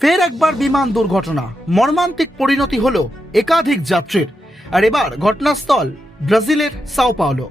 ফের একবার বিমান দুর্ঘটনা। মর্মান্তিক পরিণতি হলো একাধিক যাত্রীর। আর এবার ঘটনাস্থল ব্রাজিলের সাও পাওলো।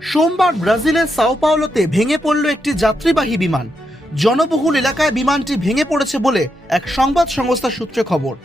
সোমবার ব্রাজিলের সাও পাওলোতে ভেঙে পড়ল একটি যাত্রীবাহী বিমান। জনবহুল এলাকায় বিমানটি ভেঙে পড়েছে বলে এক সংবাদ সংস্থা সূত্রে খবর।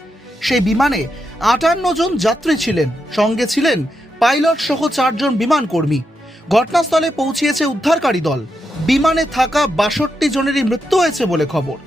সেই বিমানে আটান্ন জন যাত্রী ছিলেন। সঙ্গে ছিলেন পাইলট সহ চারজন বিমান কর্মী। ঘটনাস্থলে পৌঁছিয়েছে উদ্ধারকারী দল। বিমানে থাকা বাষট্টি জনেরই মৃত্যু হয়েছে বলে খবর।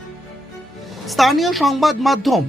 স্থানীয় সংবাদ মাধ্যম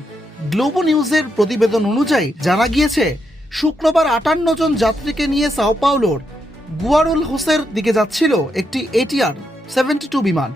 গ্লোবো নিউজের প্রতিবেদন অনুযায়ী জানা গিয়েছে, শুক্রবার আটান্ন জন যাত্রীকে নিয়ে সাও পাওলোর গুয়ারুল হোসের দিকে যাচ্ছিল একটি এটিআর সেভেন্টি টু বিমান।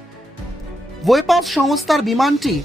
ওয়েপাস সংস্থার বিমানটি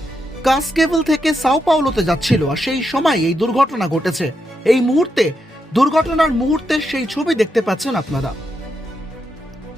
কাসকেবল থেকে সাও পাওলোতে যাচ্ছিল আর সেই সময় এই দুর্ঘটনা ঘটেছে। এই মুহূর্তে, দুর্ঘটনার মুহূর্তে সেই ছবি দেখতে পাচ্ছেন আপনারা।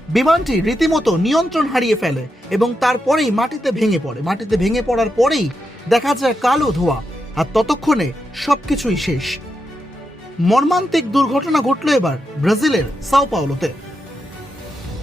বিমানটি রীতিমতো নিয়ন্ত্রণ হারিয়ে ফেলে এবং তারপরেই মাটিতে ভেঙে পড়ে। মাটিতে ভেঙে পড়ার পরেই দেখা যায় কালো ধোয়া আর ততক্ষণে সবকিছুই শেষ। মর্মান্তিক দুর্ঘটনা ঘটল এবার ব্রাজিলের সাও পাওলোতে।